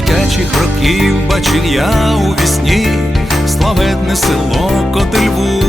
дитячих років бачив я у вісні славетне село Котельву.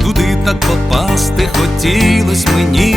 Туди так попасти хотілось мені,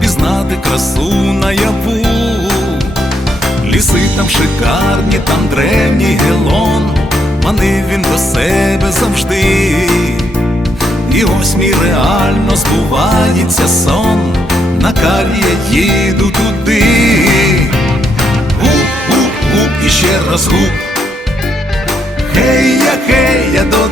пізнати красу наяву. Ліси там шикарні, там древній гелон, манив він до себе завжди. І ось мій реально збувається сон, на карі я їду туди.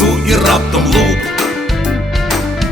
Ледь і раптом луп.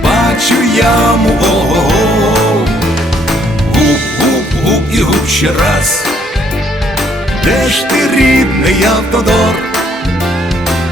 Бачу яму ого-го, гуп-гуп-гуп і гуп ще раз. Де ж ти рідний автодор?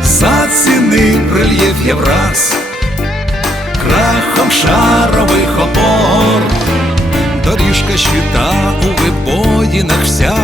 Зацінив рельєф я враз, крахом шарових опор, доріжка щита у вибоїнах вся,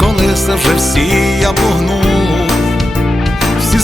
колеса вже всі я погнув,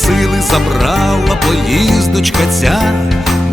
сили забрала поїздочка ця,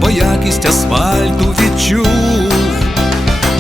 бо якість асфальту відчув,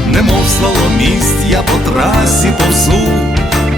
немов слаломіст я по трасі повзу,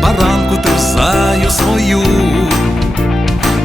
баранку терзаю свою.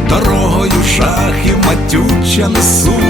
Дорогою шахів матюча несу,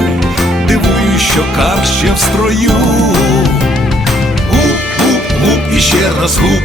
дивую, що кар ще в строю. Гуп-гуп-гуп і ще раз гуп.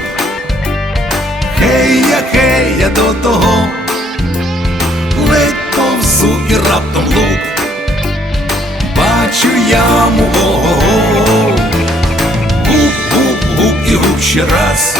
Гей, я гей, я до того, раптом луп. Бачу яму ого. Гуп-гуп-гуп і гуп ще раз.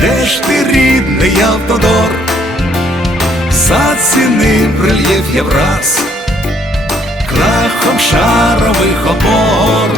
Де ж ти рідний автодор? Зацінив рельєф я крахом шарових опор.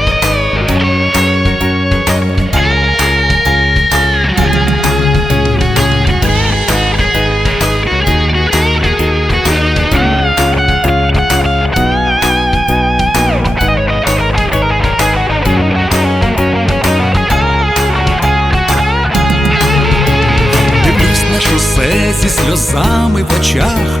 На зі сльозами в очах,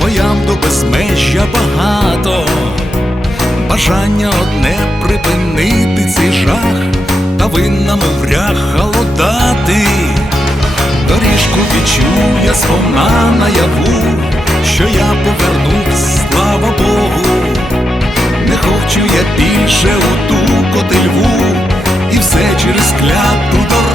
бо ям до безмежжя багато, бажання одне припинити цей жах, та винна моврях холодати. Доріжку відчув я сповна наяву, що я повернусь, слава Богу.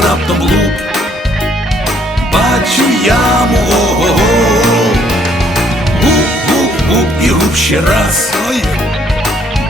Раптом луп. Бачу яму ого-го. Гуп-гуп-гуп і гуп ще раз. Ой,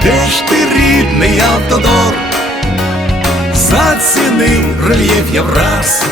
де ж ти рідний автодор? Зацінив рельєф я враз,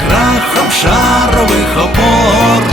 крахом шарових опор.